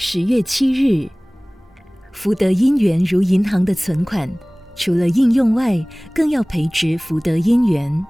十月七日，福德因缘如银行的存款，除了应用外，更要培植福德因缘。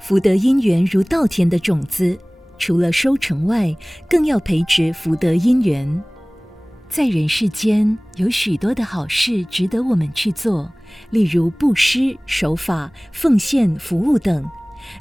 福德因缘如稻田的种子，除了收成外，更要培植福德因缘。在人世间，有许多的好事值得我们去做，例如布施、守法、奉献、服务等。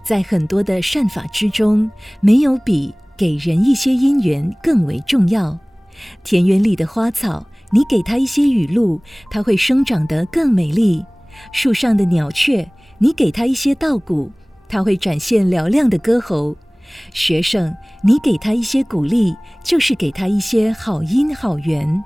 在很多的善法之中，没有比给人一些因缘更为重要。田园里的花草，你给它一些雨露，它会生长得更美丽；树上的鸟雀，你给它一些稻谷，它会展现嘹亮的歌喉。学生，你给他一些鼓励，就是给他一些好音好缘；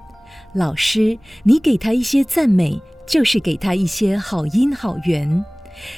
老师，你给他一些赞美，就是给他一些好音好缘。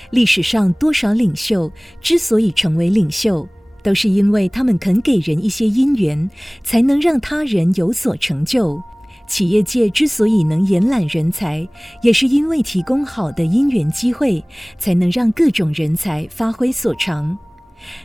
历史上多少领袖之所以成为领袖，都是因为他们肯给人一些因缘，才能让他人有所成就。企业界之所以能延揽人才，也是因为提供好的因缘机会，才能让各种人才发挥所长。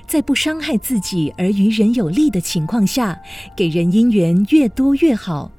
在不伤害自己而于人有利的情况下，给人因缘越多越好。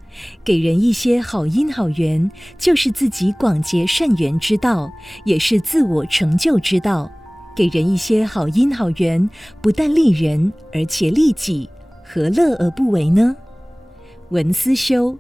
给人一些好因好缘，就是自己广结善缘之道，也是自我成就之道。给人一些好因好缘，不但利人，而且利己，何乐而不为呢？文思修，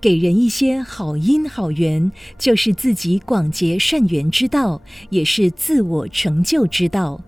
给人一些好因好缘，就是自己广结善缘之道，也是自我成就之道。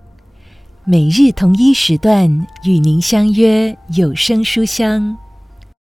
每日同一时段与您相约有声书香。